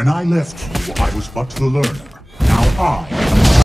When I left you, I was but the learner. Now I.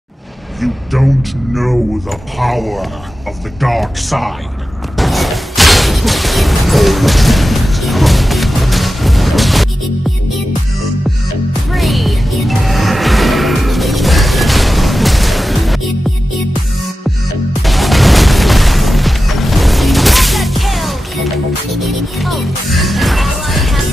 You don't know the power of the dark side.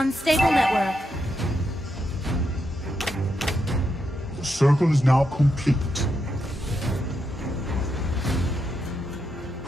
Unstable network. The circle is now complete.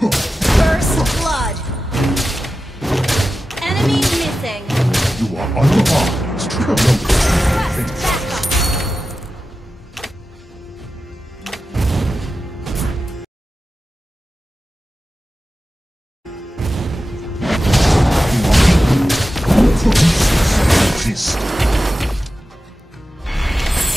First blood. Enemy missing. You are unadvised.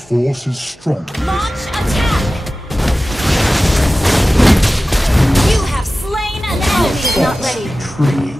Force is strong. Launch attack. You have slain an enemy. Is not ready. Tree.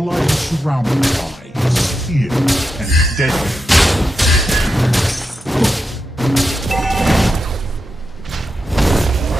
All I am surrounded by is fear and death.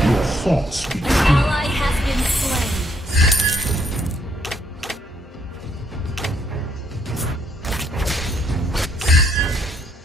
Your thoughts be An true. ally has been slain.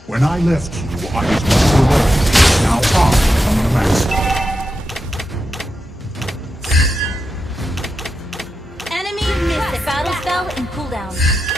When I left you, Alone. Now am the. Enemy missing. Battle spell in cooldown.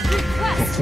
The Request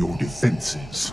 your defenses.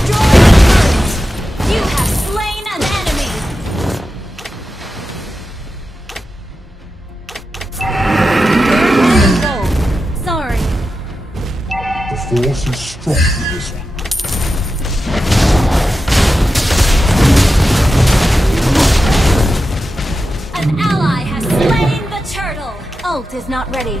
An ally has slain the turtle. Ult is not ready.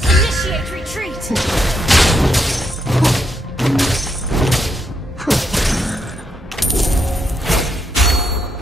Initiate retreat.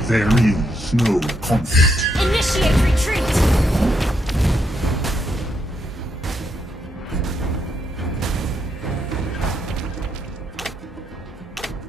There is no conflict. Initiate retreat.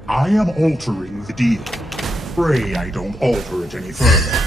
I am altering the deal. Pray I don't alter it any further.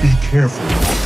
Be careful.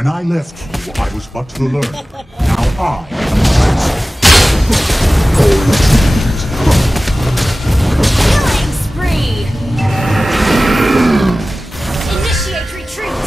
When I left you, I was but to the learner. Now I am the master. Killing spree. Initiate retreat.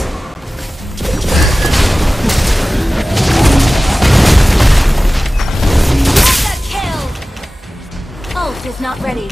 Ult is not ready.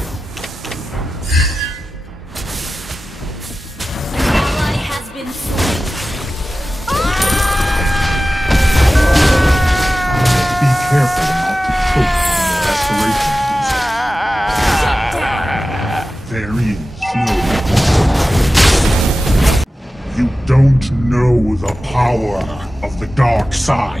Power of the dark side.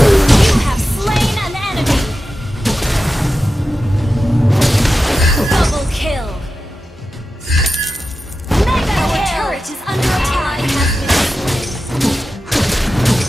You have slain an enemy. Double kill. Mega Our turret is under attack. Has been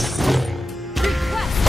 slain. Request.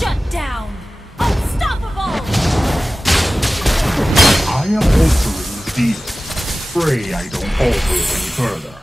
Shut down. Unstoppable. I am altering the deal. Pray I don't alter it any further.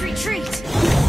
Retreat.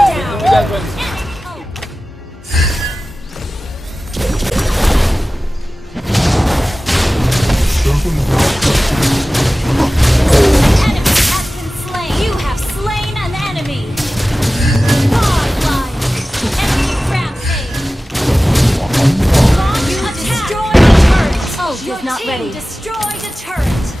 Turret. Ult is not team ready. destroyed a turret.